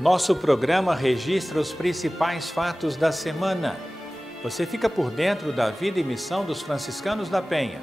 Nosso programa registra os principais fatos da semana. Você fica por dentro da vida e missão dos franciscanos da Penha.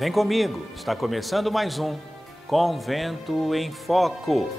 Vem comigo, está começando mais um Convento em Foco.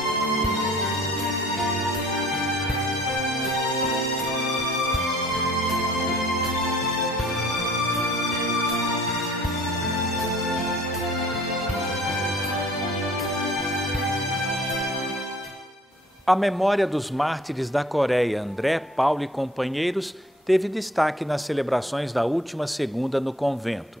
A memória dos mártires da Coreia, André, Paulo e companheiros, teve destaque nas celebrações da última segunda no convento.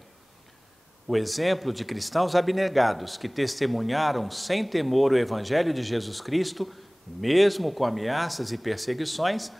O exemplo de cristãos abnegados que testemunharam sem temor o Evangelho de Jesus Cristo, mesmo com ameaças e perseguições,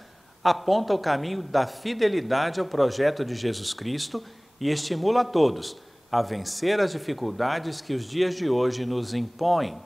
aponta o caminho da fidelidade ao projeto de Jesus Cristo e estimula a todos a vencer as dificuldades que os dias de hoje nos impõem.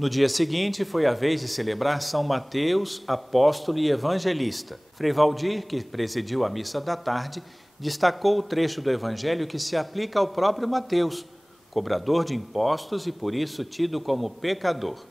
No dia seguinte, foi a vez de celebrar São Mateus, apóstolo e evangelista. Frei Valdir, que presidiu a missa da tarde, destacou o trecho do evangelho que se aplica ao próprio Mateus, cobrador de impostos e por isso tido como pecador.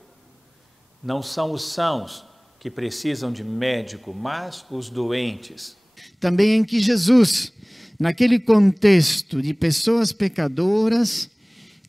Não são os sãos que precisam de médico, mas os doentes. Também em que Jesus, naquele contexto de pessoas pecadoras,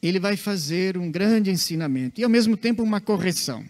ele vai fazer um grande ensinamento e, ao mesmo tempo, uma correção.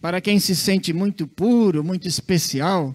Para quem se sente muito puro, muito especial,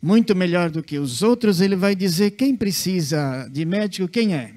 muito melhor do que os outros, ele vai dizer quem precisa de médico, quem é?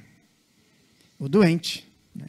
O doente. Né?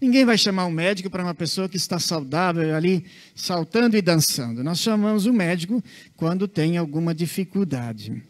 Ninguém vai chamar um médico para uma pessoa que está saudável ali, saltando e dançando. Nós chamamos o médico quando tem alguma dificuldade.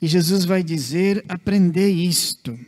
E Jesus vai dizer: aprender isto.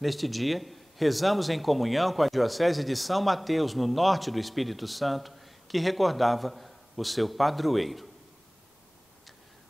Neste dia, rezamos em comunhão com a Diocese de São Mateus, no norte do Espírito Santo, que recordava o seu padroeiro.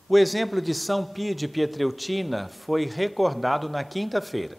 O exemplo de São Pio de Pietreutina foi recordado na quinta-feira.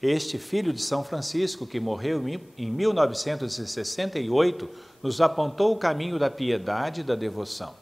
Este filho de São Francisco, que morreu em 1968, nos apontou o caminho da piedade e da devoção.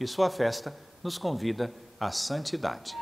E sua festa nos convida à santidade.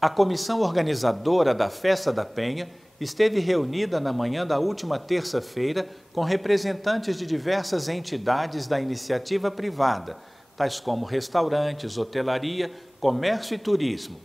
A comissão organizadora da Festa da Penha esteve reunida na manhã da última terça-feira com representantes de diversas entidades da iniciativa privada, tais como restaurantes, hotelaria, comércio e turismo.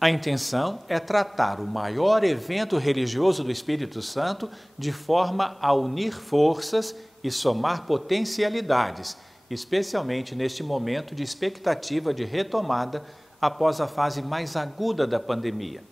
A intenção é tratar o maior evento religioso do Espírito Santo de forma a unir forças e somar potencialidades, especialmente neste momento de expectativa de retomada após a fase mais aguda da pandemia.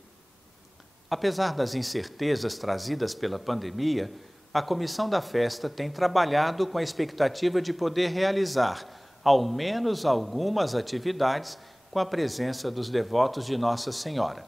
Apesar das incertezas trazidas pela pandemia, a comissão da festa tem trabalhado com a expectativa de poder realizar ao menos algumas atividades com a presença dos devotos de Nossa Senhora.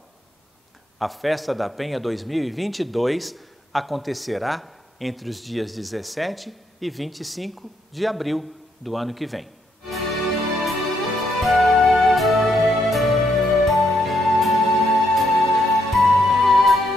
A Festa da Penha 2022 acontecerá entre os dias 17 e 25 de abril do ano que vem.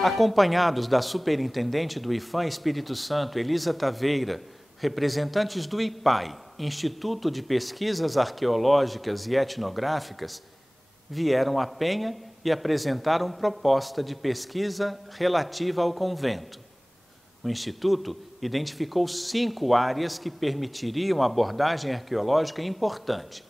Acompanhados da superintendente do IFAM Espírito Santo, Elisa Taveira, representantes do IPAI, Instituto de Pesquisas Arqueológicas e Etnográficas, vieram à Penha e apresentaram proposta de pesquisa relativa ao convento. O Instituto identificou cinco áreas que permitiriam abordagem arqueológica importante.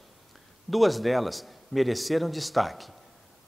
Duas delas mereceram destaque: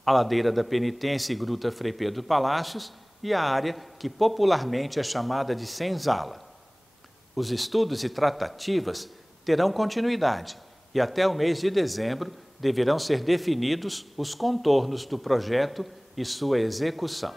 a Ladeira da Penitência e Gruta Frei Pedro Palácios e a área que popularmente é chamada de senzala. Os estudos e tratativas terão continuidade e até o mês de dezembro deverão ser definidos os contornos do projeto e sua execução.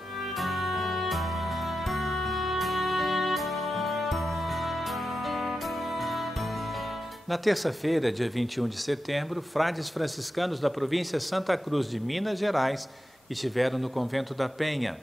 Na terça-feira, dia 21 de setembro, frades franciscanos da província Santa Cruz de Minas Gerais estiveram no convento da Penha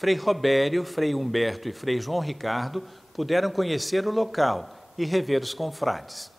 Frei Robério, Frei Humberto e Frei João Ricardo puderam conhecer o local e rever os confrades.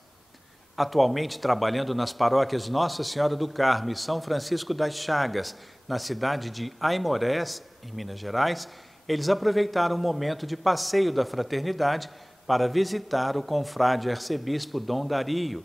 Atualmente trabalhando nas paróquias Nossa Senhora do Carmo e São Francisco das Chagas, na cidade de Aimorés, em Minas Gerais, eles aproveitaram o momento de passeio da fraternidade para visitar o confrade arcebispo Dom Dario,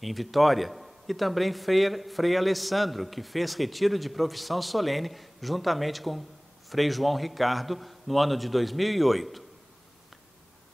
em Vitória, e também Frei, Frei Alessandro, que fez retiro de profissão solene juntamente com Frei João Ricardo no ano de 2008.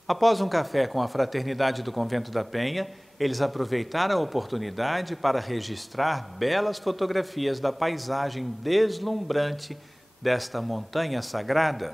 Após um café com a fraternidade do Convento da Penha, eles aproveitaram a oportunidade para registrar belas fotografias da paisagem deslumbrante desta montanha sagrada.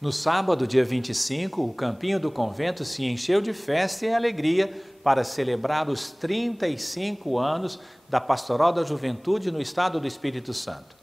No sábado, dia 25, o campinho do convento se encheu de festa e alegria para celebrar os 35 anos da Pastoral da Juventude no estado do Espírito Santo.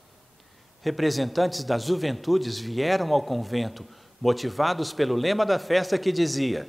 Representantes das juventudes vieram ao convento, motivados pelo lema da festa que dizia: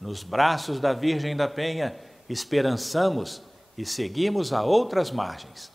Nos braços da Virgem da Penha esperançamos e seguimos a outras margens.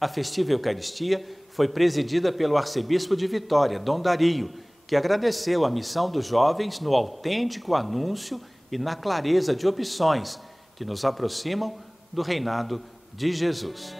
A festiva Eucaristia foi presidida pelo arcebispo de Vitória, Dom Dario, que agradeceu a missão dos jovens no autêntico anúncio e na clareza de opções que nos aproximam do reinado de Jesus.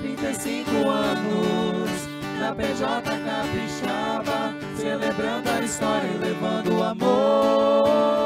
35 anos na PJ Capixaba, celebrando a história e levando o amor.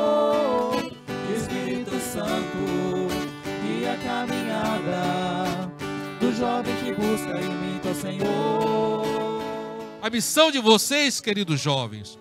Espírito Santo e a caminhada do jovem que busca e imita o Senhor. A missão de vocês, queridos jovens,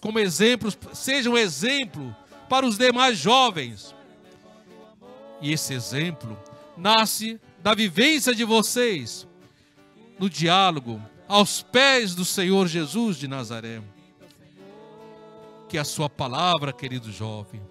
como exemplos, seja um exemplo para os demais jovens. E esse exemplo nasce da vivência de vocês no diálogo aos pés do Senhor Jesus de Nazaré. Que a sua palavra, querido jovem,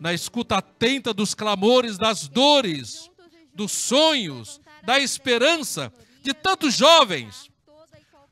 na escuta atenta dos clamores, das dores, dos sonhos, da esperança de tantos jovens,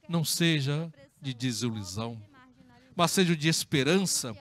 não seja de desilusão, mas seja de esperança.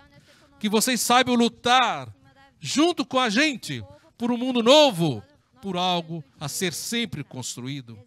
Que vocês saibam lutar junto com a gente por um mundo novo, por algo a ser sempre construído.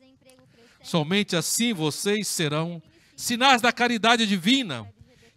Somente assim vocês serão sinais da caridade divina,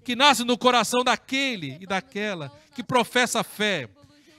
que nasce no coração daquele e daquela que professa a fé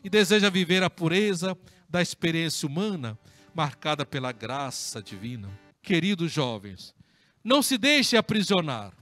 e deseja viver a pureza da experiência humana marcada pela graça divina. Queridos jovens, não se deixe aprisionar.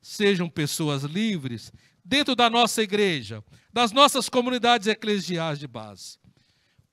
Sejam pessoas livres dentro da nossa igreja, das nossas comunidades eclesiais de base.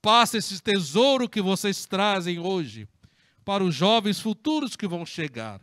Passe esse tesouro que vocês trazem hoje para os jovens futuros que vão chegar,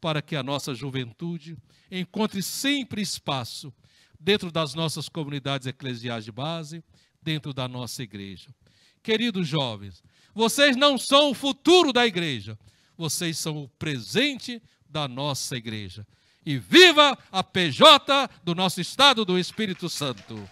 para que a nossa juventude encontre sempre espaço dentro das nossas comunidades eclesiais de base, dentro da nossa igreja. Queridos jovens, vocês não são o futuro da igreja, vocês são o presente da nossa igreja. E viva a PJ do nosso Estado do Espírito Santo.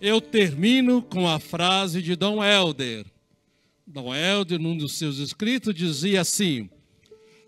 Eu termino com a frase de Dom Helder. Dom Helder, num dos seus escritos, dizia assim: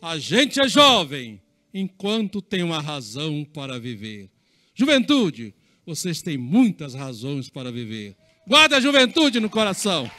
A gente é jovem enquanto tem uma razão para viver. Juventude, vocês têm muitas razões para viver. Guarda a juventude no coração.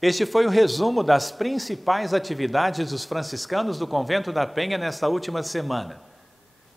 Este foi o resumo das principais atividades dos franciscanos do Convento da Penha nesta última semana.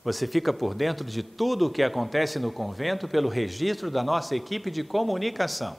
Você fica por dentro de tudo o que acontece no convento pelo registro da nossa equipe de comunicação.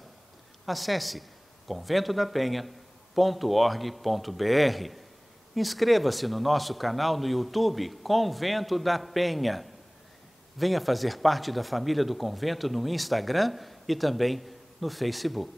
Acesse conventodapenha.org.br. Inscreva-se no nosso canal no YouTube Convento da Penha. Venha fazer parte da família do convento no Instagram e também no Facebook.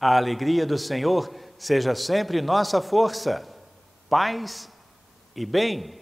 A alegria do Senhor seja sempre nossa força, paz e bem.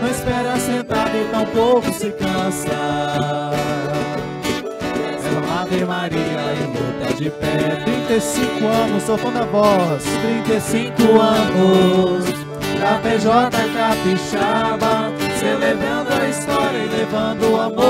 Não espera sentado e tão pouco se cansa. É uma Ave Maria e luta de pé. 35 anos, soltando a voz. 35 anos, da PJ Capixaba celebrando a história e levando o amor.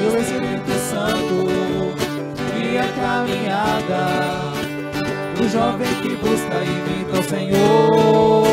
E o Espírito Santo e a caminhada do jovem que busca e imita o Senhor.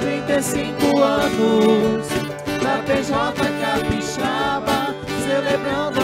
35 anos da PJ Capixaba, celebrando